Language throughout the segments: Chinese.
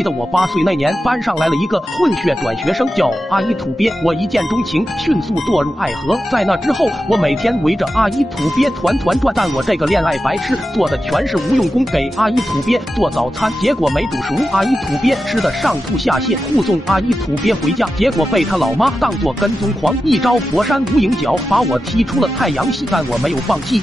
记得我八岁那年，班上来了一个混血转学生，叫阿依土鳖。我一见钟情，迅速堕入爱河。在那之后，我每天围着阿依土鳖团团转。但我这个恋爱白痴做的全是无用功，给阿依土鳖做早餐，结果没煮熟，阿依土鳖吃的上吐下泻。护送阿依土鳖回家，结果被他老妈当作跟踪狂，一招佛山无影脚把我踢出了太阳系。但我没有放弃，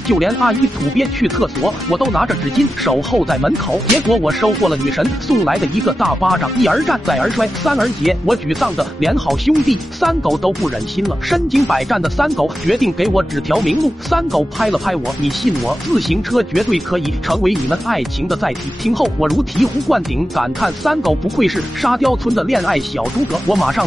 就连阿依土鳖去厕所，我都拿着纸巾守候在门口。结果我收获了女神送来的一个大大巴掌，一而战，再而衰，三而竭。我沮丧的连好兄弟三狗都不忍心了。身经百战的三狗决定给我指条明路。三狗拍了拍我，你信我，自行车绝对可以成为你们爱情的载体。听后我如醍醐灌顶，感叹三狗不愧是沙雕村的恋爱小诸葛。我马上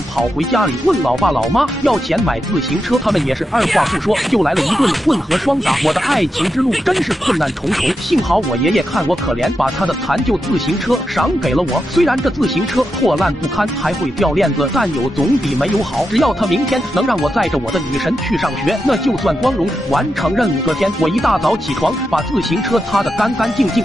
跑回家里问老爸老妈要钱买自行车，他们也是二话不说就来了一顿混合双打。我的爱情之路真是困难重重，幸好我爷爷看我可怜，把他的残旧自行车赏给了我。虽然这自行车破烂不堪，还会掉链子，但有总比没有好。只要他明天能让我载着我的女神去上学，那就算光荣完成任务。隔天，我一大早起床，把自行车擦得干干净净，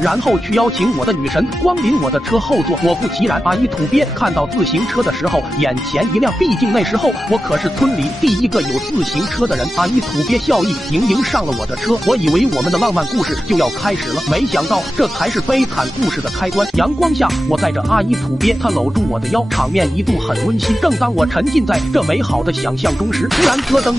然后去邀请我的女神光临。我的车后座。果不其然，阿依土鳖看到自行车的时候，眼前一亮，毕竟那时候我可是村里第一个有自行车的人。阿依土鳖笑意盈盈上了我的车，我以为我们的浪漫故事就要开始了，没想到这才是悲惨故事的开端。阳光下，我载着阿依土鳖，他搂住我的腰，场面一度很温馨。正当我沉浸在这美好的想象中时，突然咯噔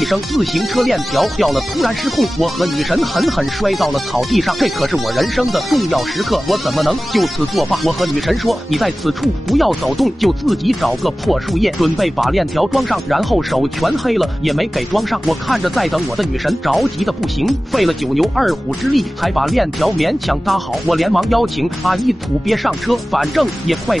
一声，自行车链条掉了，突然失控，我和女神狠狠摔到了草地上。这可是我人生的重要时刻，我怎么能就此作罢？我和女神说：“你在此处不要走动，就自己找个破树叶，准备把链条装上。”然后手全黑了，也没给装上。我看着在等我的女神，着急的不行，费了九牛二虎之力才把链条勉强搭好。我连忙邀请阿依土鳖上车，反正也快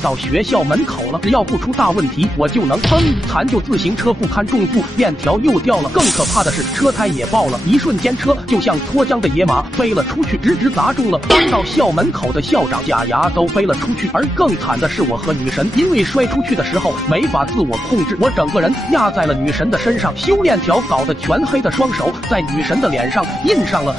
到学校门口了，只要不出大问题，我就能。砰！残旧自行车不堪重负，链条又掉了。更可怕的是，车胎也爆了。一瞬间，车就像脱缰的野马飞了出去，直直砸中了刚到校门口的校长，假牙都飞了出去。而更惨的是，我和女神因为摔出去的时候没法自我控制，我整个人压在了女神的身上。修链条搞得全黑的双手在女神的脸上印上了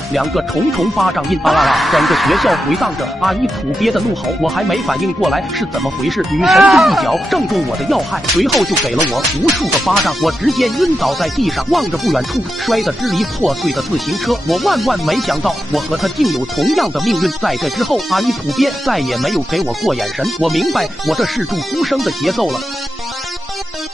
两个重重巴掌印。啊啦啦！整个学校回荡着阿姨土鳖的怒吼，我还没反应过来是怎怎么回事，女神就一脚正中我的要害，随后就给了我无数个巴掌，我直接晕倒在地上，望着不远处摔得支离破碎的自行车，我万万没想到我和他竟有同样的命运。在这之后，阿姨土鳖再也没有给我过眼神，我明白我这是注孤生的节奏了。